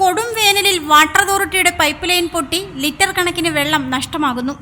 കൊടും വേനലിൽ വാട്ടർ അതോറിറ്റിയുടെ പൈപ്പ് ലൈൻ പൊട്ടി ലിറ്റർ കണക്കിന് വെള്ളം നഷ്ടമാകുന്നു.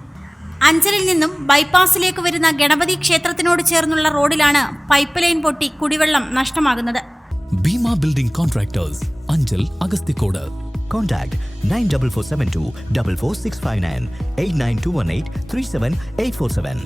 അഞ്ചലിൽ നിന്നും ബൈപ്പാസിലേക്ക് വരുന്ന ഗണപതി ക്ഷേത്രത്തിനോട് ചേർന്നുള്ള റോഡിലാണ് പൈപ്പ് ലൈൻ പൊട്ടി കുടിവെള്ളം നഷ്ടമാകുന്നത്. Bhima building contractors Anchal Agasthikode. Contact nine double four seven two double four six five nine eight nine two one eight three seven eight four seven.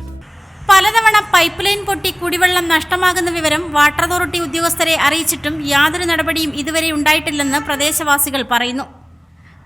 പലതവണ പൈപ്പ് ലൈൻ പൊട്ടി കുടിവെള്ളം നഷ്ടമാകുന്ന വിവരം വാട്ടർ അതോറിറ്റി ഉദ്യോഗസ്ഥരെ അറിയിച്ചിട്ടും യാതൊരു നടപടിയും ഇതുവരെ ഉണ്ടായിട്ടില്ലെന്ന് പ്രദേശവാസികൾ പറയുന്നു.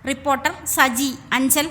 റിപ്പോർട്ടർ സജി അഞ്ചൽ.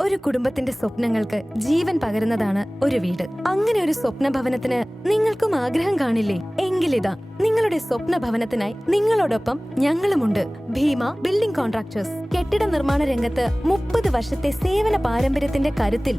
ഒരു കുടുംബത്തിന്റെ സ്വപ്നങ്ങൾക്ക് ജീവൻ പകരുന്നതാണ് ഒരു വീട്. അങ്ങനെ ഒരു സ്വപ്ന ഭവനത്തിന് നിങ്ങൾക്കും ആഗ്രഹം കാണില്ലേ? എങ്കിലിതാ നിങ്ങളുടെ സ്വപ്ന ഭവനത്തിനായി നിങ്ങളോടൊപ്പം ഞങ്ങളുമുണ്ട്. ഭീമ ബിൽഡിംഗ് കോൺട്രാക്ടേഴ്സ് കെട്ടിട നിർമ്മാണ രംഗത്ത് മുപ്പത് വർഷത്തെ സേവന പാരമ്പര്യത്തിന്റെ കരുത്തിൽ